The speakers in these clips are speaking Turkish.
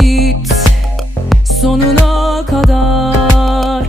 Git sonuna kadar.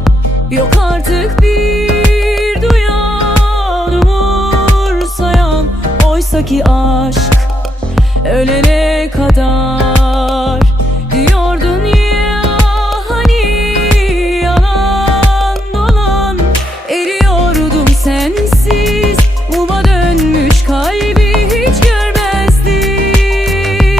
Yok artık bir duyan umursayan Oysa ki aşk. Ölene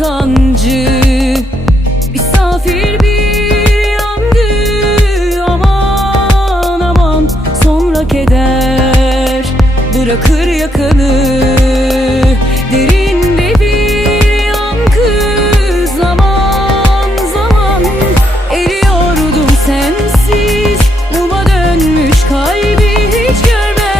sancı. Misafir bir yangı Aman aman sonra keder. Bırakır